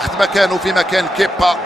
اخذ مكانه في مكان كيبا.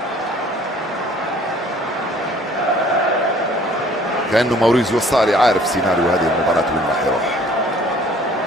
كأنه موريزيو صاري عارف سيناريو هذه المباراة وين راح يروح.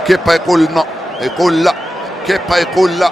كيبا يقول لا يقول لا كيبا يقول لا.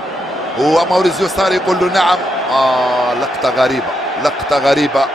وموريزيو صاري يقول له نعم. آه لقطة غريبة لقطة غريبة.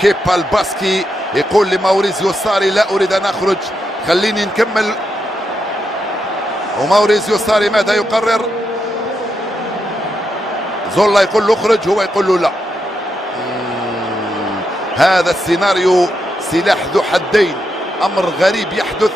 كيبا الباسكي يقول لموريزيو صاري لا أريد أن أخرج خليني نكمل. وموريزيو صاري ماذا يقرر؟ زولا يقول له اخرج هو يقول له لا. هذا السيناريو سلاح ذو حدين. أمر غريب يحدث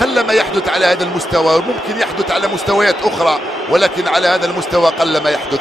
قلما يحدث على هذا المستوى. ممكن يحدث على مستويات أخرى ولكن على هذا المستوى قلما يحدث.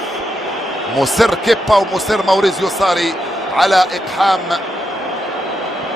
مصر كيبا ومصر موريزيو صاري على إقحام.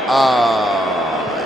آه.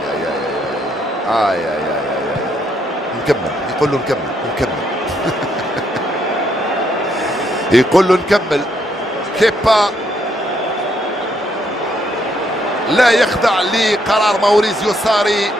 يا يا يا آه يا يا يا, يا. نكمل يقول له نكمل نكمل يقول له نكمل. كيبا لا يخضع لقرار موريزيو ساري.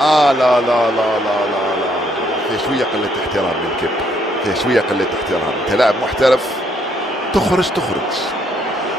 آه لا لا لا لا لا لا في شوية قلة احترام من كيبا. في شوية قلة احترام. أنت لاعب محترف. تخرج تخرج.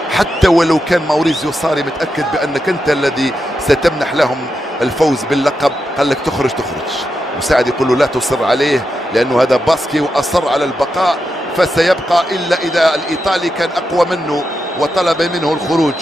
حتى ولو كان موريزيو صاري متأكد بأنك أنت الذي ستمنح لهم الفوز باللقب قال لك تخرج تخرج. مساعد يقول له لا تصر عليه لأنه هذا باسكي وأصر على البقاء. فسيبقى إلا إذا الإيطالي كان أقوى منه وطلب منه الخروج.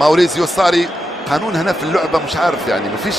موريزيو صاري قانون هنا في اللعبة مش عارف يعني ما فيش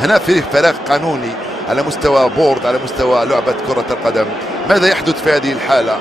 هنا فيه فراغ قانوني على مستوى board على مستوى لعبة كرة القدم. ماذا يحدث في هذه الحالة؟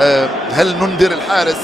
أه هل ننذر الحارس؟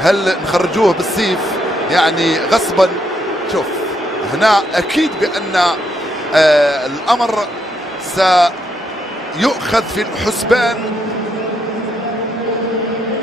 هل نخرجوه بالسيف؟ يعني غصبا. شوف هنا أكيد بأن أه الأمر سيؤخذ في الحسبان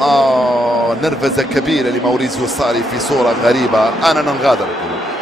آه نرفزة كبيرة لموريزيو صاري في صورة غريبة. أنا ننغادر.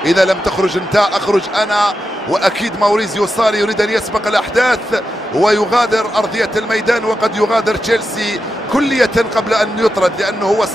إذا لم تخرج أنت أخرج أنا. وأكيد موريزيو صاري يريد أن يسبق الأحداث ويغادر أرضية الميدان وقد يغادر تشيلسي كلية قبل أن يطرد لأنه هو